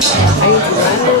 Ay, jugando,